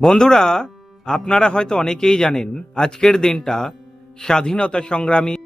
বন্ধুরা, আপনারা হয়তো অনেকেই জানেন, আজকের দিনটা স্বাধীনতা সংগ্রামী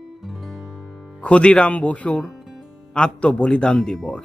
ক্ষুদিরাম বসুর আত্মবলিদান দিবস।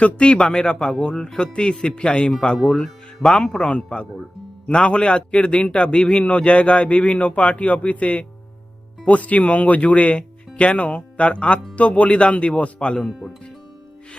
সত্যিই বামেরা পাগল, সত্যিই সিপিআইএম পাগল, বামফ্রন্ট পাগল। না হলে আজকের দিনটা বিভিন্ন জায়গায়, বিভিন্ন পার্টি অফিসে, পশ্চিমবঙ্গ জুড়ে কেন তার আত্মবলিদান দিবস পালন করছে?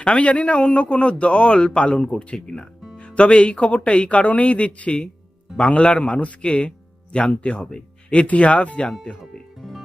আমি জানি না অন্য কোনো দল পালন করছে কিনা। তবে এই খবরটা এই কারণেই দিচ্ছি, বাংলার মানুষকে জানতে হবে, ইতিহাস জানতে হবে।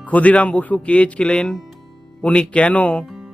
ক্ষুদিরাম বসু কে ছিলেন? উনি কেন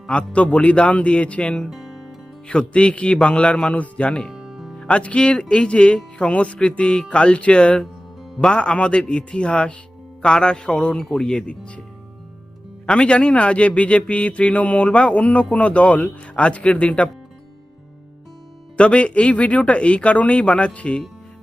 আত্মবলিদান দিয়েছেন? সত্যিই কি বাংলার মানুষ জানে? আজকের এই যে সংস্কৃতি কালচার বা আমাদের ইতিহাস কারা স্মরণ করিয়ে দিচ্ছে? আমি জানি না যে বিজেপি, তৃণমূল বা অন্য কোনো দল আজকের দিনটা তবে এই ভিডিওটা এই কারণেই বানাচ্ছি,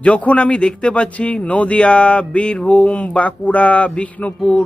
যখন আমি দেখতে পাচ্ছি নদিয়া, বীরভূম, বাঁকুড়া, বিষ্ণুপুর,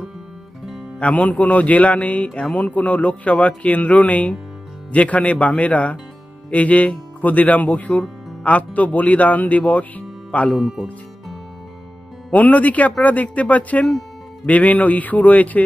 এমন কোনো জেলা নেই, এমন কোনো লোকসভা কেন্দ্র নেই, যেখানে বামেরা এই যে ক্ষুদিরাম বসুর আত্মবলিদান দিবস পালন করছে। অন্যদিকে আপনারা দেখতে পাচ্ছেন বিভিন্ন ইস্যু রয়েছে,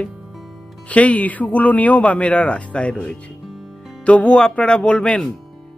সেই ইস্যুগুলো নিয়েও বামেরা রাস্তায় রয়েছে। তবুও আপনারা বলবেন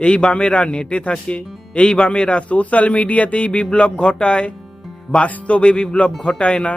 এই বামেরা নেটে থাকে, এই বামেরা সোশ্যাল মিডিয়াতেই বিপ্লব ঘটায়, বাস্তবে বিপ্লব ঘটায় না।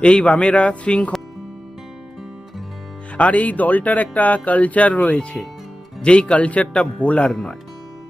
এই বামেরা শৃঙ্খল আর এই দলটার একটা কালচার রয়েছে, যেই কালচারটা বলার নয়।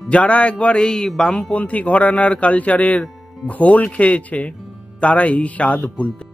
যারা একবার এই বামপন্থী ঘরানার কালচারের ঘোল খেয়েছে, তারা এই স্বাদ ভুলতে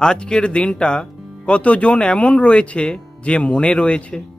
আজকের দিনটা কতজন এমন রয়েছে যে মনে রয়েছে?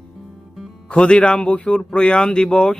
ক্ষুদিরাম বসুর প্রয়াণ দিবস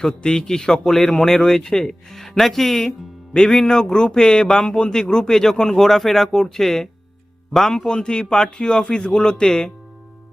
সত্যিই কি সকলের মনে রয়েছে? নাকি বিভিন্ন গ্রুপে, বামপন্থী গ্রুপে যখন ঘোরাফেরা করছে, বামপন্থী পার্টি অফিসগুলোতে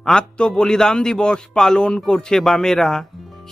আত্মবলিদান দিবস পালন করছে বামেরা,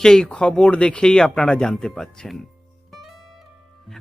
সেই খবর দেখেই আপনারা জানতে পাচ্ছেন।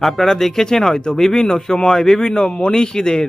আপনারা দেখেছেন হয়তো বিভিন্ন সময় বিভিন্ন মনীষীদের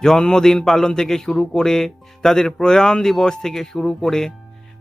জন্মদিন পালন থেকে শুরু করে, তাদের প্রয়াণ দিবস থেকে শুরু করে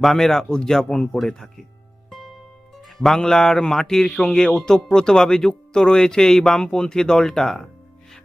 বামেরা উদযাপন করে থাকে। বাংলার মাটির সঙ্গে ওতপ্রোতভাবে যুক্ত রয়েছে এই বামপন্থী দলটা।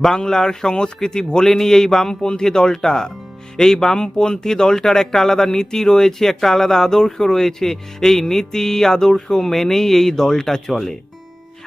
বাংলার সংস্কৃতি ভোলেনি এই বামপন্থী দলটা। এই বামপন্থী দলটার একটা আলাদা নীতি রয়েছে, একটা আলাদা আদর্শ রয়েছে। এই নীতি, আদর্শ মেনেই এই দলটা চলে।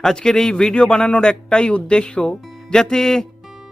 আজকের এই ভিডিও বানানোর একটাই উদ্দেশ্য, যাতে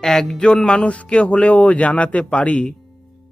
একজন মানুষকে হলেও জানাতে পারি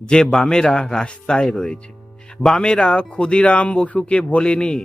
যে বামেরা রাস্তায় রয়েছে। বামেরা ক্ষুদিরাম বসুকে ভোলেনি,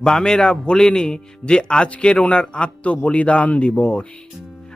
বামেরা ভোলেনি যে আজকের ওনার আত্মবলিদান দিবস।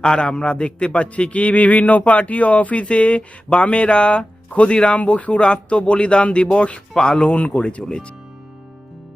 আর আমরা দেখতে পাচ্ছি কি বিভিন্ন পার্টি অফিসে বামেরা ক্ষুদিরাম বসুর আত্মবলিদান দিবস পালন করে চলেছে।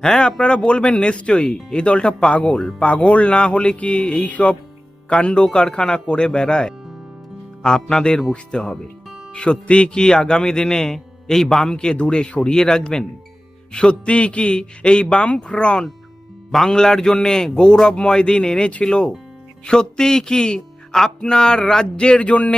হ্যাঁ আপনারা বলবেন নিশ্চয়ই, এই দলটা পাগল। পাগল না হলে কি এই সব কাণ্ড কারখানা করে বেড়ায়? আপনাদের বুঝতে হবে। সত্যিই কি আগামী দিনে এই বামকে দূরে সরিয়ে রাখবেন। সত্যিই কি এই বাম ফ্রন্ট বাংলার জন্য গৌরবময় দিন এনেছিল? সত্যিই কি আপনার রাজ্যের জন্য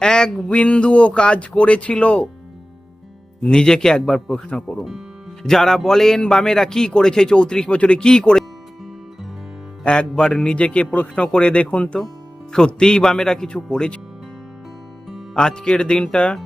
এক বিন্দুও কাজ করেছিল? নিজেকে একবার প্রশ্ন করুন। যারা বলেন বামেরা কি করেছে, চৌত্রিশ বছরে কি করে? একবার নিজেকে প্রশ্ন করে দেখুন তো। সত্যিই বামেরা কিছু করেছে? আজকের দিনটা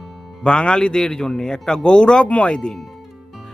বাঙালিদের জন্য একটা গৌরবময় দিন।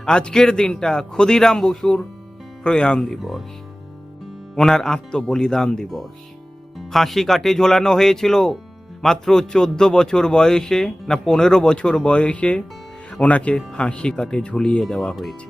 আজকের দিনটা ক্ষুদিরাম বসুর প্রয়াণ দিবস। ওনার আত্মবলিদান দিবস। ফাঁসি কাটে ঝোলানো হয়েছিল, মাত্র চোদ্দ বছর বয়সে না পনেরো বছর বয়সে ওনাকে ফাঁসি কাটে ঝুলিয়ে দেওয়া হয়েছে।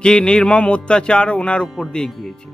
কি নির্মম অত্যাচার ওনার উপর দিয়ে গিয়েছিল।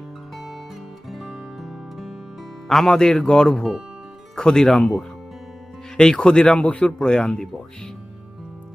আমাদের গর্ভ ক্ষুদিরাম বসু। এই ক্ষুদিরাম বসুর প্রয়াণ দিবস।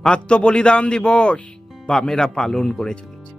আত্মবলিদান দিবস বামেরা পালন করে চলেছে।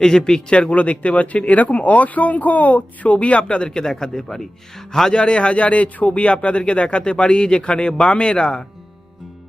এই যে পিকচারগুলো দেখতে পাচ্ছেন, এরকম অসংখ্য ছবি আপনাদেরকে দেখাতে পারি। হাজারে হাজারে ছবি আপনাদেরকে দেখাতে পারি যেখানে বামেরা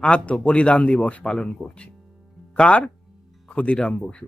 আত্মবলিদান দিবস পালন করছে। কার? ক্ষুদিরাম বসু।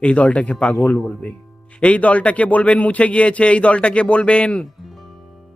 এই দলটাকে পাগল বলবে। এই দলটাকে বলবেন মুছে গিয়েছে, এই দলটাকে বলবেন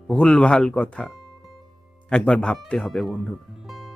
ভুলভাল কথা। একবার ভাবতে হবে বন্ধু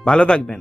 ভালো থাকবেন।